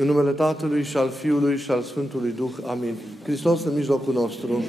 În numele Tatălui și al Fiului și al Sfântului Duh. Amin. Hristos în mijlocul nostru.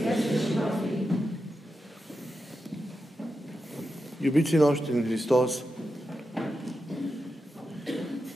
Iubiții noștri în Hristos,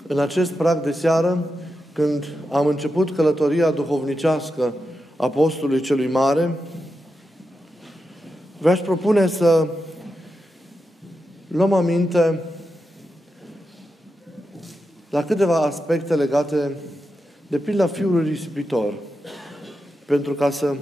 în acest prag de seară, când am început călătoria duhovnicească Apostolului Celui Mare, v-aș propune să luăm aminte la câteva aspecte legate de pilda fiului risipitor, pentru ca să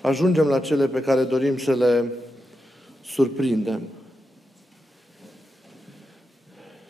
ajungem la cele pe care dorim să le surprindem.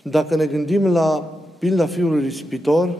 Dacă ne gândim la pilda fiului risipitor,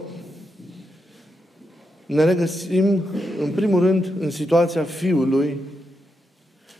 ne regăsim, în primul rând, în situația fiului,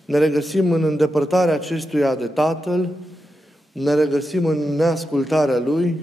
ne regăsim în îndepărtarea acestuia de tatăl, ne regăsim în neascultarea lui,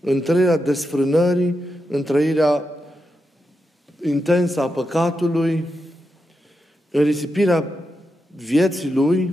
în trăirea desfrânării, în trăirea intensă a păcatului, în risipirea vieții lui,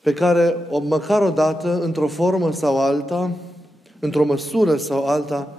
pe care, măcar o dată, într-o formă sau alta, într-o măsură sau alta,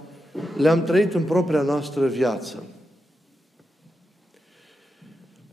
le-am trăit în propria noastră viață.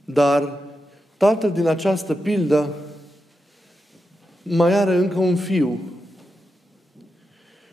Dar tatăl din această pildă mai are încă un fiu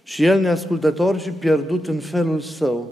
și el neascultător și pierdut în felul său.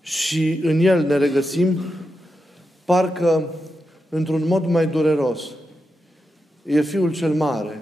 Și în el ne regăsim parcă într-un mod mai dureros. E fiul cel mare.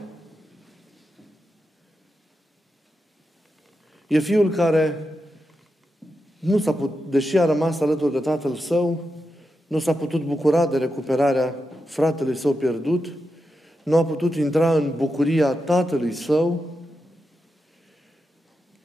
E fiul care nu s-a putut, deși a rămas alături de tatăl său, nu s-a putut bucura de recuperarea fratelui său pierdut, nu a putut intra în bucuria tatălui său,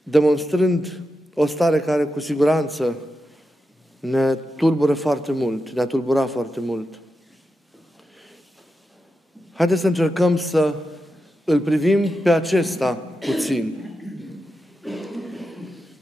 demonstrând o stare care cu siguranță ne tulbură foarte mult, ne-a tulburat foarte mult. Haideți să încercăm să îl privim pe acesta puțin.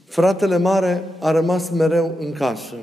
Fratele mare a rămas mereu în casă.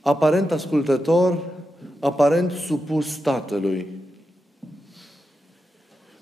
Aparent ascultător, aparent supus tatălui.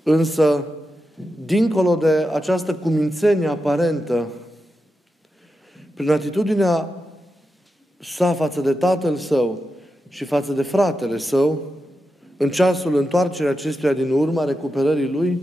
Însă, dincolo de această cumințenie aparentă, prin atitudinea sa față de tatăl său și față de fratele său, în ceasul întoarcerii acestuia din urma recuperării lui,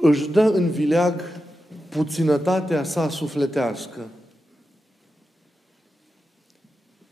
își dă în vileag puținătatea sa sufletească.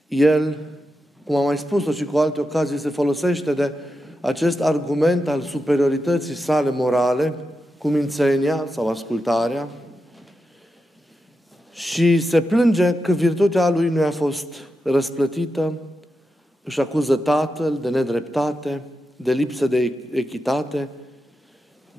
El, cum am mai spus-o și cu alte ocazii, se folosește de acest argument al superiorității sale morale, cumințenia sau ascultarea, și se plânge că virtutea lui nu a fost răsplătită, își acuză tatăl de nedreptate, de lipsă de echitate,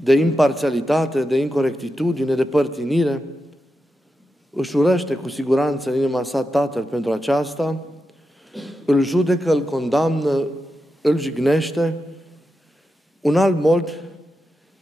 de imparțialitate, de incorectitudine, de părtinire, își urăște cu siguranță în inima sa tatăl pentru aceasta, îl judecă, îl condamnă, îl jignește, un alt mod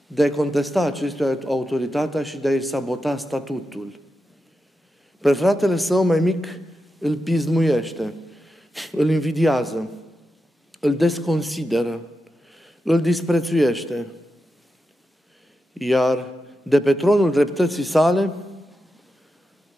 de a contesta acestuia autoritatea și de a-i sabota statutul. Pe fratele său mai mic îl pismuiește, îl invidiază, îl desconsideră, îl disprețuiește. Iar de pe tronul dreptății sale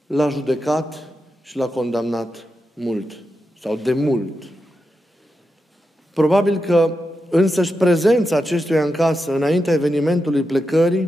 l-a judecat și l-a condamnat mult sau de mult. Probabil că însăși prezența acestuia în casă, înaintea evenimentului plecării,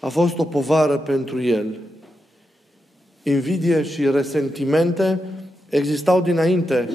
a fost o povară pentru el. Invidie și resentimente existau dinainte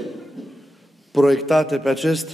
proiectate pe acest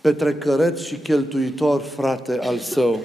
petrecăreț și cheltuitor frate al său.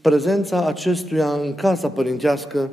Prezența acestuia în casa părintească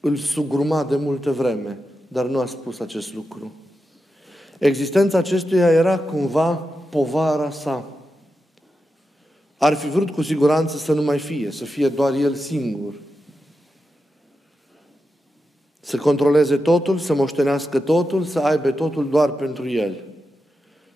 îl sugruma de multă vreme, dar nu a spus acest lucru. Existența acestuia era cumva povara sa. Ar fi vrut cu siguranță să nu mai fie, să fie doar el singur. Să controleze totul, să moștenească totul, să aibă totul doar pentru el.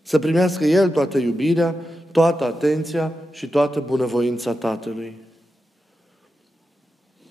Să primească el toată iubirea, toată atenția și toată bunăvoința Tatălui.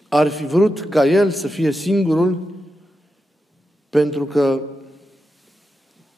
Ar fi vrut ca el să fie singurul pentru că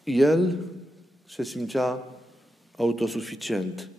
el se simțea autosuficient.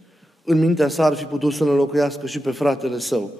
în mintea sa ar fi putut să înlocuiască și pe fratele său.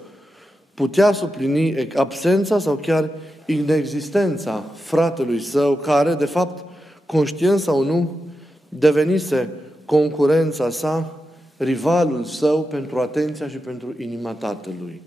Putea suplini absența sau chiar inexistența fratelui său, care, de fapt, conștient sau nu, devenise concurența sa, rivalul său pentru atenția și pentru inima tatălui.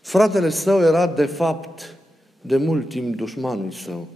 Fratele său era, de fapt, de mult timp dușmanul său.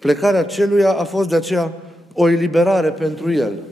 Plecarea celuia a fost de aceea o eliberare pentru el.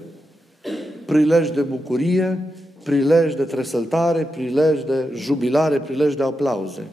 Prilej de bucurie, prilej de tresăltare, prilej de jubilare, prilej de aplauze.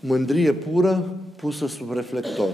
Mândrie pură pusă sub reflector.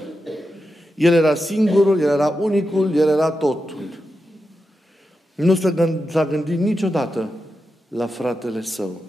El era singurul, el era unicul, el era totul. Nu s-a gândit niciodată la fratele său.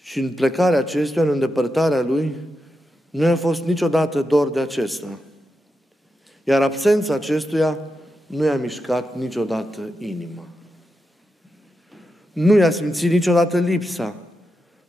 Și în plecarea acestuia, în îndepărtarea lui, nu a fost niciodată dor de acesta. Iar absența acestuia nu i-a mișcat niciodată inima. Nu i-a simțit niciodată lipsa.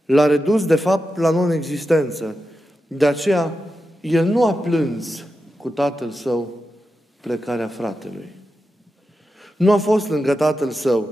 L-a redus, de fapt, la non-existență. De aceea, el nu a plâns cu tatăl său plecarea fratelui. Nu a fost lângă tatăl său.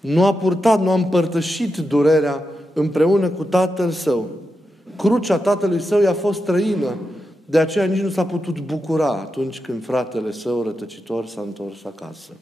Nu a purtat, nu a împărtășit durerea împreună cu tatăl său. Crucea tatălui său i-a fost străină. De aceea nici nu s-a putut bucura atunci când fratele său rătăcitor s-a întors acasă.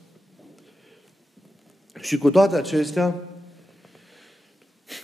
Și cu toate acestea,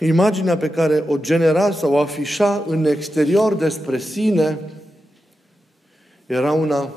imaginea pe care o genera sau o afișa în exterior despre sine era una,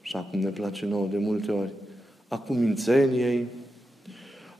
și acum ne place nouă de multe ori, a cumințeniei,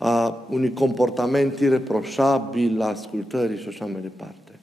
a unui comportament ireproșabil, la ascultării și așa mai departe.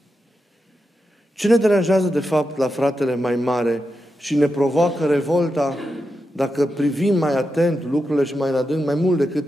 Ce ne deranjează de fapt la fratele mai mare și ne provoacă revolta dacă privim mai atent lucrurile și mai în adânc, mai mult decât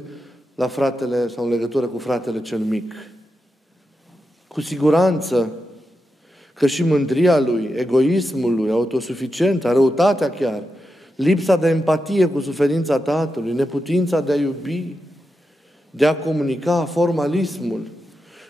la fratele sau în legătură cu fratele cel mic. Cu siguranță că și mândria lui, egoismul lui, autosuficiența, răutatea chiar, lipsa de empatie cu suferința tatălui, neputința de a iubi, de a comunica, formalismul.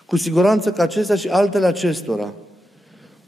Cu siguranță că acestea și altele acestora.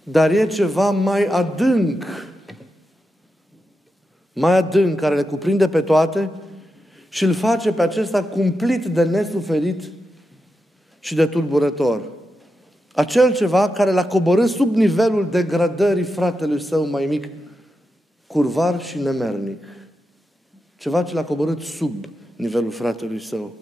Dar e ceva mai adânc, mai adânc, care le cuprinde pe toate și îl face pe acesta cumplit de nesuferit și de tulburător. Acel ceva care l-a coborât sub nivelul degradării fratelui său mai mic, curvar și nemernic. Ceva ce l-a coborât sub nivelul fratelui său.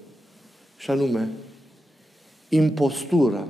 Și anume, impostura,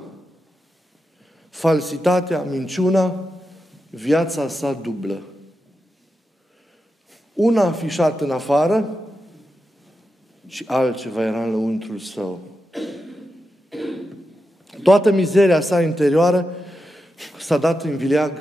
falsitatea, minciuna, viața sa dublă. Una afișat în afară și altceva era în lăuntrul său. Toată mizeria sa interioară s-a dat în vileag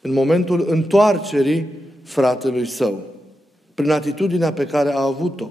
în momentul întoarcerii fratelui său, prin atitudinea pe care a avut-o.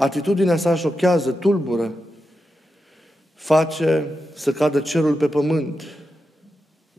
Atitudinea sa șochează, tulbură, face să cadă cerul pe pământ.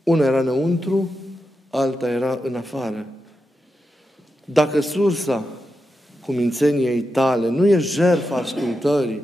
Una era înăuntru, alta era în afară. Dacă sursa cumințeniei tale nu e jertfa ascultării,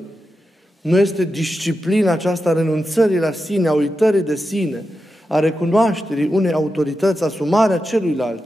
nu este disciplina aceasta a renunțării la sine, a uitării de sine, a recunoașterii unei autorități, asumarea celuilalt,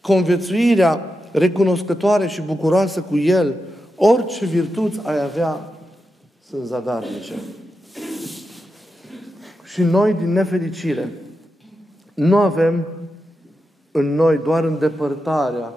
conviețuirea recunoscătoare și bucuroasă cu el, orice virtuți ai avea sunt zadarnice. Și noi, din nefericire, nu avem în noi doar îndepărtarea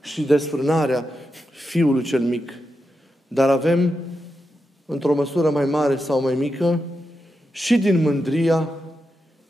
și desfrânarea Fiului cel mic, dar avem, într-o măsură mai mare sau mai mică, și din mândria,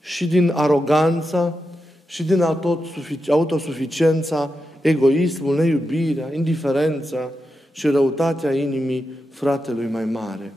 și din aroganța, și din autosuficiența, egoismul, neiubirea, indiferența și răutatea inimii fratelui mai mare.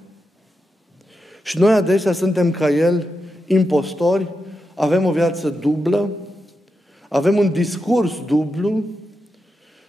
Și noi adesea suntem ca el impostori, avem o viață dublă, avem un discurs dublu,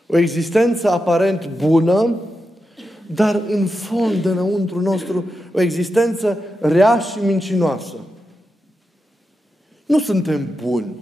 o existență aparent bună, dar în fond, înăuntru nostru, o existență rea și mincinoasă. Nu suntem buni.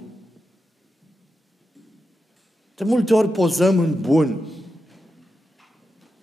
De multe ori pozăm în buni.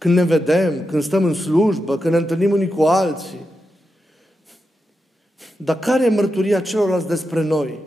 Când ne vedem, când stăm în slujbă, când ne întâlnim unii cu alții. Dar care e mărturia celorlalți despre noi?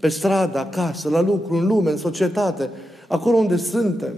Pe stradă, acasă, la lucru, în lume, în societate. acolo unde suntem.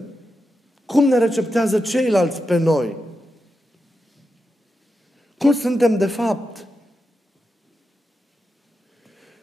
Cum ne receptează ceilalți pe noi? Cum suntem de fapt?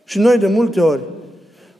Și noi de multe ori,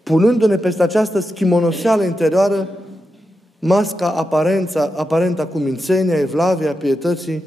punându-ne peste această schimonoseală interioară, masca aparența, aparenta cu mințenia, evlavia, pietății,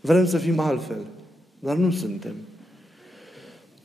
vrem să fim altfel. Dar nu suntem.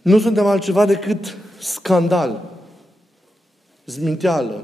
Nu suntem altceva decât scandal, zminteală,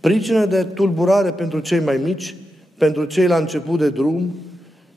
pricină de tulburare pentru cei mai mici, pentru cei la început de drum,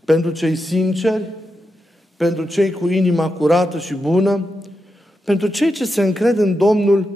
pentru cei sinceri, pentru cei cu inima curată și bună, pentru cei ce se încred în Domnul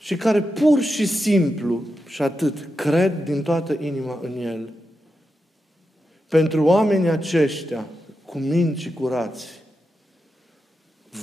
și care pur și simplu și atât cred din toată inima în El. Pentru oamenii aceștia, cu minți și curați,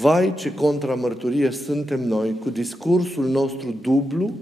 vai ce contramărturie suntem noi cu discursul nostru dublu,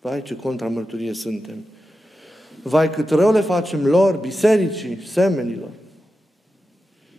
vai ce contramărturie suntem. Vai cât rău le facem lor, bisericii, semenilor,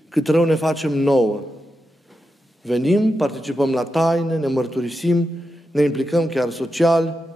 cât rău ne facem nouă. Venim, participăm la taine, ne mărturisim, ne implicăm chiar social,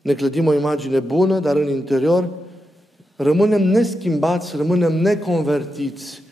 ne clădim o imagine bună, dar în interior rămânem neschimbați, rămânem neconvertiți.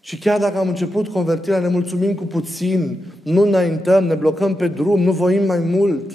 Și chiar dacă am început convertirea, ne mulțumim cu puțin, nu înaintăm, ne blocăm pe drum, nu voim mai mult.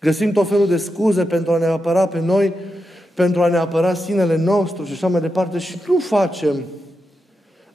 Găsim tot felul de scuze pentru a ne apăra pe noi, pentru a ne apăra sinele nostru și așa mai departe și nu facem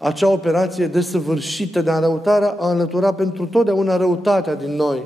acea operație desăvârșită de înrăutare a înlătura pentru totdeauna răutatea din noi,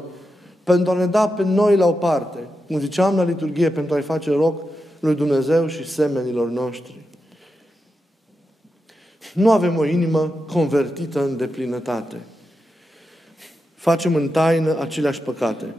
pentru a ne da pe noi la o parte, cum ziceam la liturghie, pentru a-i face rog lui Dumnezeu și semenilor noștri. Nu avem o inimă convertită în deplinătate. Facem în taină aceleași păcate.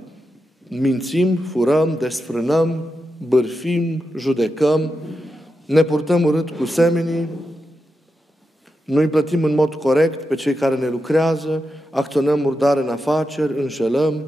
Mințim, furăm, desfrânăm, bârfim, judecăm, ne purtăm urât cu semenii, nu îi plătim în mod corect pe cei care ne lucrează, acționăm murdar în afaceri, înșelăm,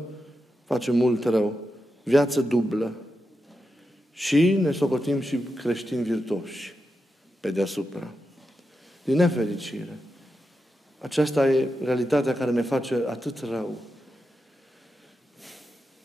facem mult rău. Viață dublă. Și ne socotim și creștini virtuoși pe deasupra. Din nefericire. Aceasta e realitatea care ne face atât rău.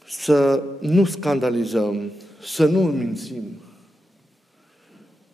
Să nu scandalizăm, să nu mințim,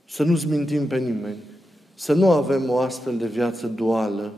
să nu zmintim pe nimeni, să nu avem o astfel de viață duală,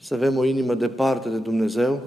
să avem o inimă departe de Dumnezeu,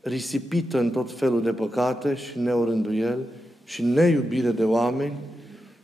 risipită în tot felul de păcate și neorânduiel și neiubire de oameni,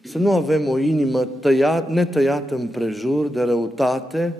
să nu avem o inimă tăiat, netăiată în prejur de răutate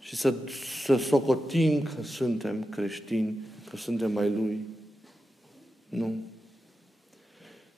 și să, să socotim că suntem creștini, că suntem mai Lui. Nu.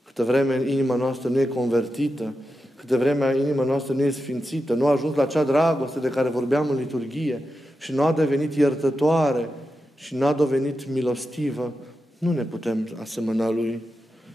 Câte vreme inima noastră nu e convertită, câte vreme inima noastră nu e sfințită, nu a ajuns la acea dragoste de care vorbeam în liturghie și nu a devenit iertătoare și nu a devenit milostivă, nu ne putem asemăna Lui.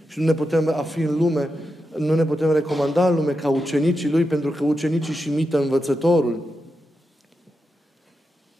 Și nu ne putem a fi în lume, nu ne putem recomanda în lume ca ucenicii Lui, pentru că ucenicii și imită învățătorul.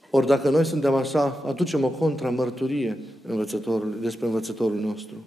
Ori dacă noi suntem așa, aducem o contramărturie învățătorului, despre învățătorul nostru.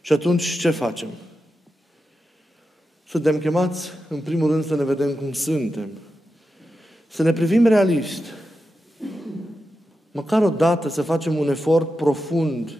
Și atunci ce facem? Suntem chemați, în primul rând, să ne vedem cum suntem. Să ne privim realist. Măcar o dată să facem un efort profund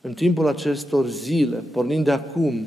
în timpul acestor zile, pornind de acum,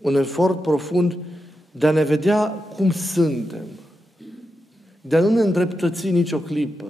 un efort profund de a ne vedea cum suntem, de a nu ne îndreptăți nicio clipă,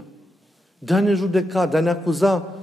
de a ne judeca, de a ne acuza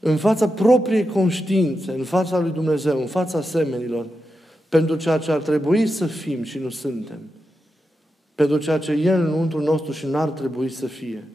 în fața propriei conștiințe, în fața lui Dumnezeu, în fața semenilor, pentru ceea ce ar trebui să fim și nu suntem, pentru ceea ce El înăuntru nostru și n-ar trebui să fie,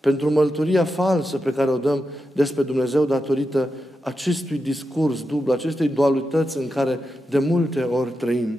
pentru mălturia falsă pe care o dăm despre Dumnezeu datorită acestui discurs dublu, acestei dualități în care de multe ori trăim.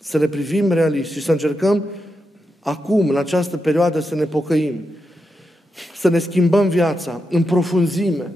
Să le privim realist și să încercăm acum, în această perioadă, să ne pocăim, să ne schimbăm viața în profunzime,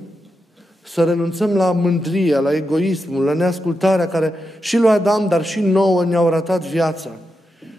să renunțăm la mândria, la egoismul, la neascultarea care și lui Adam, dar și nouă ne-au ratat viața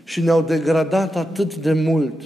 și ne-au degradat atât de mult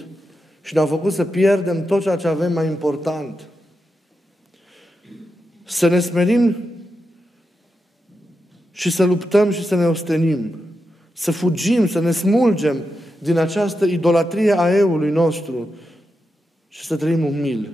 și ne-au făcut să pierdem tot ceea ce avem mai important. Să ne smerim și să luptăm și să ne ostenim. Să fugim, să ne smulgem din această idolatrie a eului nostru și să trăim umil.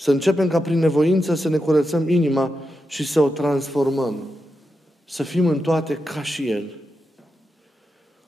Să începem ca prin nevoință să ne curățăm inima și să o transformăm. Să fim în toate ca și El.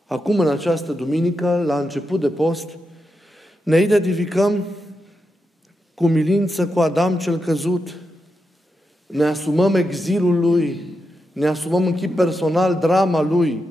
Acum, în această duminică, la început de post, ne identificăm cu milință cu Adam cel căzut. Ne asumăm exilul lui, ne asumăm în chip personal drama lui.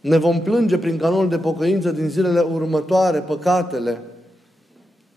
Ne vom plânge prin canonul de pocăință din zilele următoare, păcatele,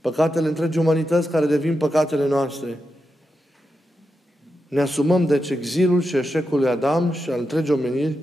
păcatele întregii umanități care devin păcatele noastre. Ne asumăm deci exilul și eșecul lui Adam și al întregii omeniri,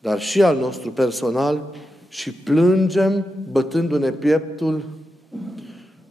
dar și al nostru personal și plângem bătându-ne pieptul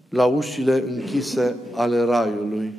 la ușile închise ale raiului.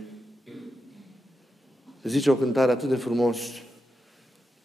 Zice o cântare atât de frumos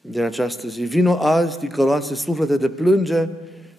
din această zi. Vino azi, ticăloase suflete de plânge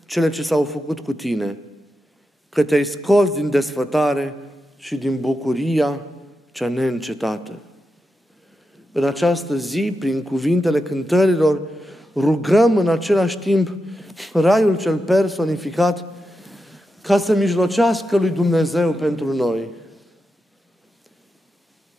cele ce s-au făcut cu tine, că te-ai scos din desfătare și din bucuria cea neîncetată. În această zi, prin cuvintele cântărilor, rugăm în același timp Raiul cel personificat ca să mijlocească lui Dumnezeu pentru noi.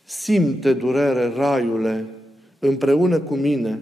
Simte durere, Raiule, împreună cu mine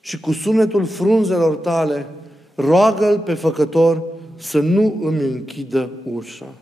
și cu sunetul frunzelor tale, roagă-L pe Făcător să nu îmi închidă ușa.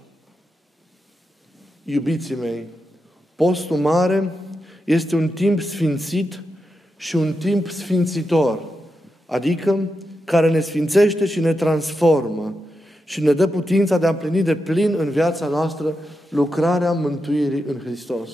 Iubiții mei, postul mare este un timp sfințit și un timp sfințitor, adică care ne sfințește și ne transformă și ne dă putința de a împlini de plin în viața noastră lucrarea mântuirii în Hristos.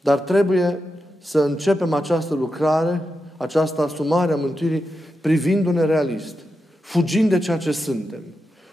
Dar trebuie să începem această lucrare, această asumare a mântuirii, privindu-ne realist, fugind de ceea ce suntem,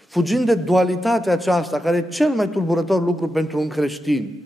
fugind de dualitatea aceasta, care e cel mai tulburător lucru pentru un creștin,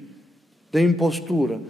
de impostură,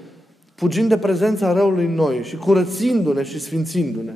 fugind de prezența răului în noi și curățindu-ne și sfințindu-ne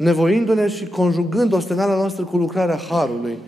nevoindu-ne și conjugând ostenala noastră cu lucrarea Harului,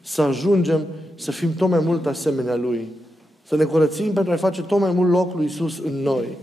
să ajungem să fim tot mai mult asemenea Lui. Să ne curățim pentru a face tot mai mult loc lui Isus în noi.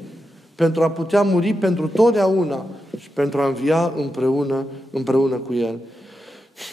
Pentru a putea muri pentru totdeauna și pentru a învia împreună, împreună cu El.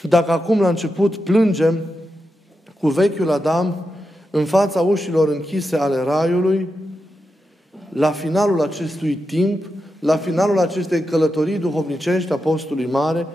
Dacă acum la început plângem cu vechiul Adam în fața ușilor închise ale Raiului, la finalul acestui timp, la finalul acestei călătorii duhovnicești Apostolului Mare,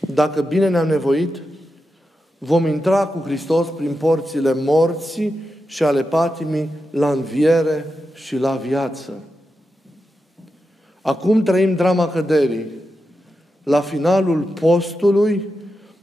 dacă bine ne-am nevoit, vom intra cu Hristos prin porțile morții și ale patimii la înviere și la viață. Acum trăim drama căderii. La finalul postului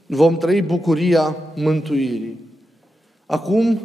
vom trăi bucuria mântuirii. Acum,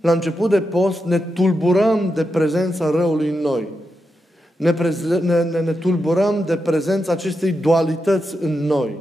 la început de post, ne tulburăm de prezența răului în noi – ne, preze- ne, ne, ne tulburăm de prezența acestei dualități în noi.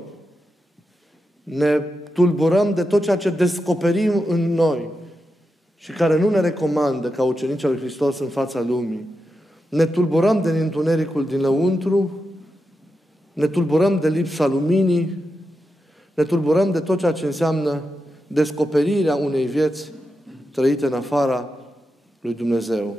Ne tulburăm de tot ceea ce descoperim în noi și care nu ne recomandă ca ucenici al lui Hristos în fața lumii. Ne tulburăm de întunericul dinăuntru, ne tulburăm de lipsa luminii, ne tulburăm de tot ceea ce înseamnă descoperirea unei vieți trăite în afara lui Dumnezeu.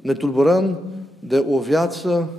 Ne tulburăm de o viață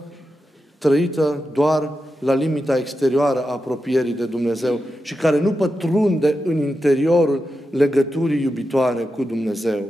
trăită doar la limita exterioară a apropierii de Dumnezeu și care nu pătrunde în interiorul legăturii iubitoare cu Dumnezeu.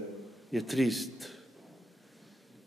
E trist.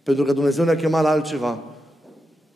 Pentru că Dumnezeu ne-a chemat la altceva.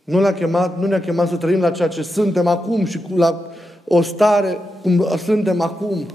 Nu ne-a chemat, nu ne-a chemat să trăim la ceea ce suntem acum și cu, la o stare cum suntem acum,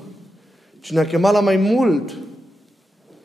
ci ne-a chemat la mai mult.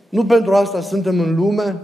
Nu pentru asta suntem în lume,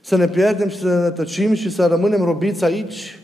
să ne pierdem și să ne tăcim și să rămânem robiți aici?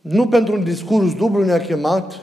Nu pentru un discurs dublu ne-a chemat,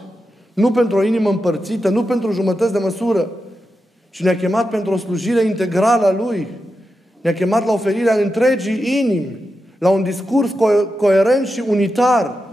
nu pentru o inimă împărțită, nu pentru jumătăți de măsură, ci ne-a chemat pentru o slujire integrală a Lui. Ne-a chemat la oferirea întregii inimi, la un discurs co- coerent și unitar.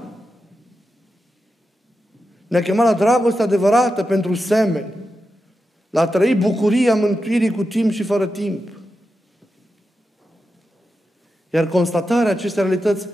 Ne-a chemat la dragoste adevărată pentru semeni, la a trăi bucuria mântuirii cu timp și fără timp. Iar constatarea acestei realități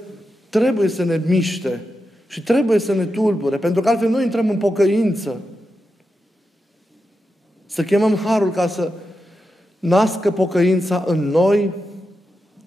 trebuie să ne miște și trebuie să ne tulbure, pentru că altfel nu intrăm în pocăință. Să chemăm harul ca să nască pocăința în noi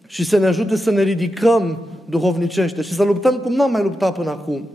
și să ne ajute să ne ridicăm duhovnicește și să luptăm cum n-am mai luptat până acum.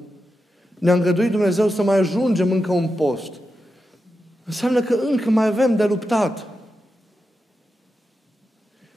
Ne-a îngăduit Dumnezeu să mai ajungem încă un post. Înseamnă că încă mai avem de luptat.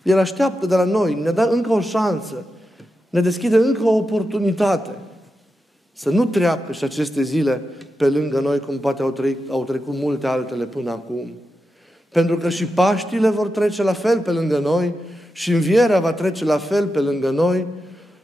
El așteaptă de la noi, ne dă încă o șansă, ne deschide încă o oportunitate. Să nu treacă și aceste zile pe lângă noi, cum poate au, trec, au trecut multe altele până acum. Pentru că și Paștile vor trece la fel pe lângă noi, și învierea va trece la fel pe lângă noi,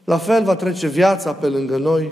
la fel va trece viața pe lângă noi.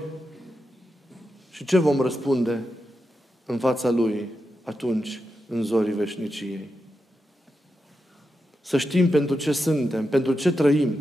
Și ce vom răspunde în fața Lui atunci, în zorii veșniciei? Să știm pentru ce suntem, pentru ce trăim,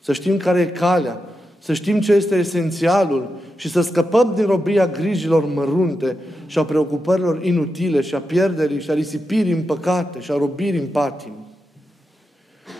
să știm care e calea, să știm ce este esențialul și să scăpăm din robia grijilor mărunte și a preocupărilor inutile și a pierderii și a risipirii în păcate și a robirii în patim.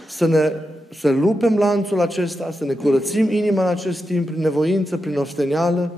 Să ne să lupem lanțul acesta, să ne curățim inima în acest timp prin nevoință, prin ostenială,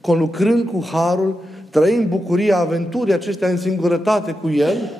conlucrând cu Harul, trăim bucuria aventurii acestea în singurătate cu El,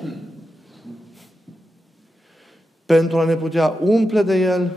pentru a ne putea umple de El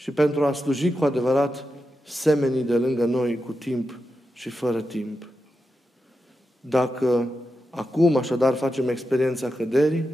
și pentru a sluji cu adevărat semenii de lângă noi cu timp și fără timp. Dacă acum așadar facem experiența căderii,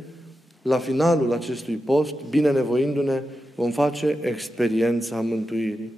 la finalul acestui post, bine nevoindu-ne, vom face experiența mântuirii.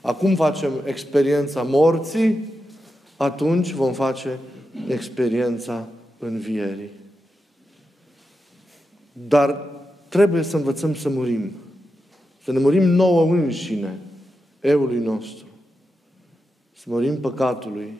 Acum facem experiența morții, atunci vom face experiența învierii. Dar trebuie să învățăm să murim. Să ne murim nouă înșine, eului nostru. Să murim păcatului.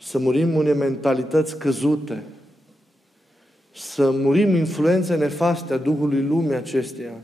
Să murim unei mentalități căzute. Să murim influențe nefaste a Duhului lumii acesteia.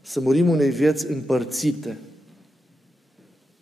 Să murim unei vieți împărțite.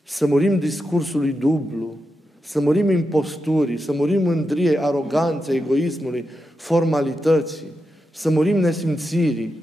Să murim discursului dublu. Să murim imposturii. Să murim mândriei, aroganței, egoismului, formalității. Să murim nesimțirii.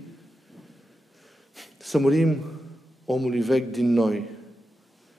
Să murim omului vechi din noi.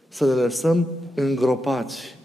Să ne lăsăm îngropați.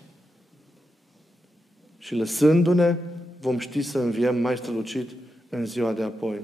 Și lăsându-ne, vom ști să înviem mai strălucit în ziua de apoi.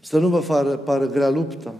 Să nu vă pară, pară grea lupta,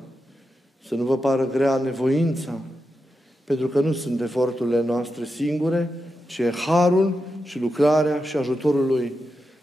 să nu vă pară grea nevoința, pentru că nu sunt eforturile noastre singure, ci e harul și lucrarea și ajutorul Lui,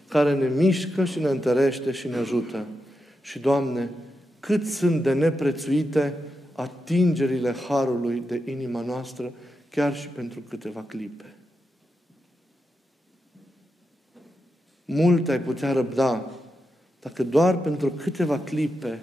care ne mișcă și ne întărește și ne ajută. Și, Doamne, cât sunt de neprețuite atingerile harului de inima noastră, chiar și pentru câteva clipe. Mult ai putea răbda dacă doar pentru câteva clipe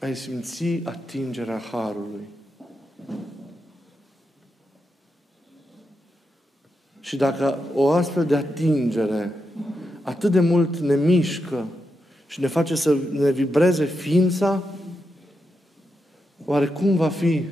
ai simți atingerea harului. Și dacă o astfel de atingere atât de mult ne mișcă și ne face să ne vibreze ființa, oare cum va fi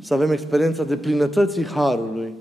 să avem experiența de plinătății Harului,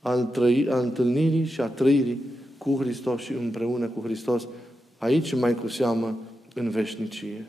al, trăi, al întâlnirii și a trăirii cu Hristos și împreună cu Hristos, aici mai cu seamă în veșnicie.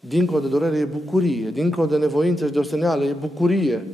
Dincolo de durere e bucurie, dincolo de nevoință și de osteneală e bucurie,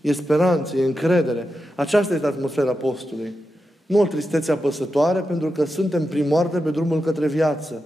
e speranță, e încredere. Aceasta este atmosfera apostolului. Nu o tristețe apăsătoare, pentru că suntem prin moarte pe drumul către viață,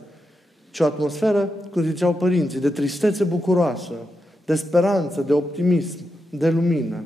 ci o atmosferă, cum ziceau părinții, de tristețe bucuroasă, de speranță, de optimism, de lumină.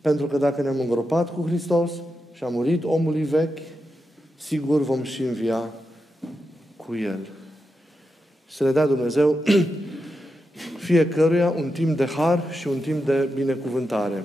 Pentru că dacă ne-am îngropat cu Hristos și a murit omului vechi, sigur vom și învia cu El. Să ne dea Dumnezeu fiecăruia un timp de har și un timp de binecuvântare.